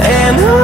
and I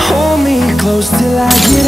Hold me close till I get